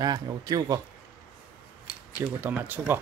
자, 요거 끼우고. 끼우고 또 맞추고.